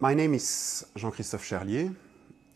My name is Jean-Christophe Charlier.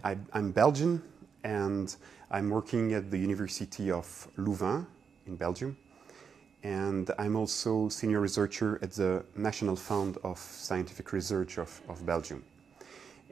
I, am Belgian and I'm working at the University of Louvain in Belgium. And I'm also senior researcher at the National Fund of Scientific Research of, of Belgium.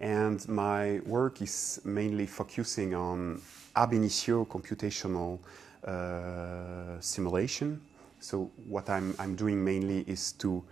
And my work is mainly focusing on ab initio computational uh, simulation. So what I'm, I'm doing mainly is to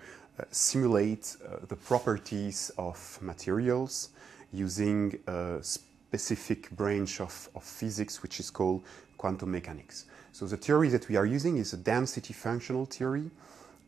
simulate uh, the properties of materials using a specific branch of, of physics which is called quantum mechanics. So the theory that we are using is a density functional theory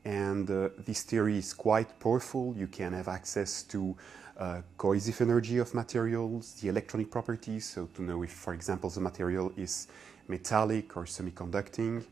and uh, this theory is quite powerful. You can have access to uh, cohesive energy of materials, the electronic properties, so to know if, for example, the material is metallic or semiconducting.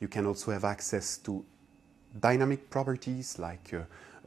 You can also have access to dynamic properties like uh,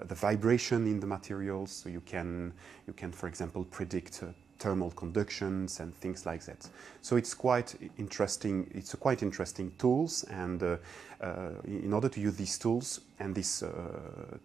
the vibration in the materials. So you can, you can for example, predict uh, thermal conductions and things like that. So it's quite interesting, it's a quite interesting tools and uh, uh, in order to use these tools and this uh,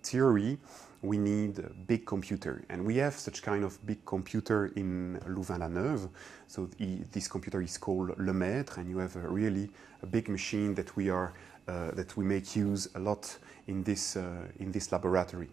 theory, we need a big computer. And we have such kind of big computer in Louvain-la-Neuve. So the, this computer is called Le Maître and you have a really a big machine that we are that we make use a lot in this, uh, in this laboratory.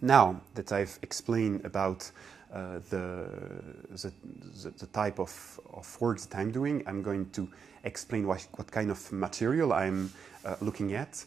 Now that I've explained about uh, the, the, the, type of, of work that I'm doing, I'm going to explain what, what kind of material I'm uh, looking at.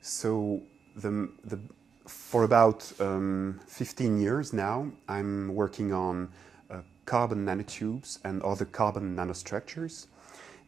So the, the, for about um, 15 years now, I'm working on uh, carbon nanotubes and other carbon nanostructures.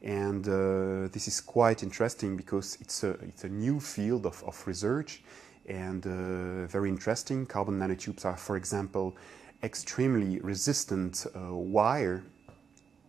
And uh, this is quite interesting because it's a, it's a new field of, of research and uh, very interesting. Carbon nanotubes are, for example, extremely resistant uh, wire.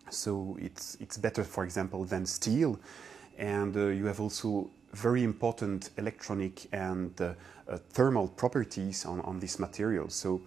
So it's, it's better, for example, than steel. And uh, you have also very important electronic and uh, uh, thermal properties on, on this material. So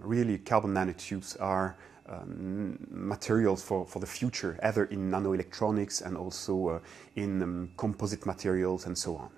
really carbon nanotubes are um, materials for, for the future, either in nanoelectronics and also uh, in um, composite materials and so on.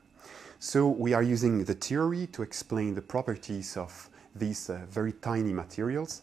So we are using the theory to explain the properties of these uh, very tiny materials.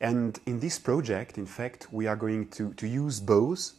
And in this project, in fact, we are going to, to use both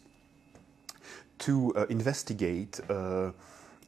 to uh, investigate uh,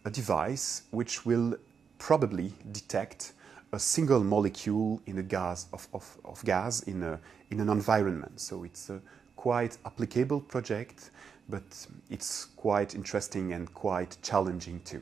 a device which will probably detect a single molecule in a gas of, of, of gas in, a, in an environment. So it's a quite applicable project, but it's quite interesting and quite challenging too.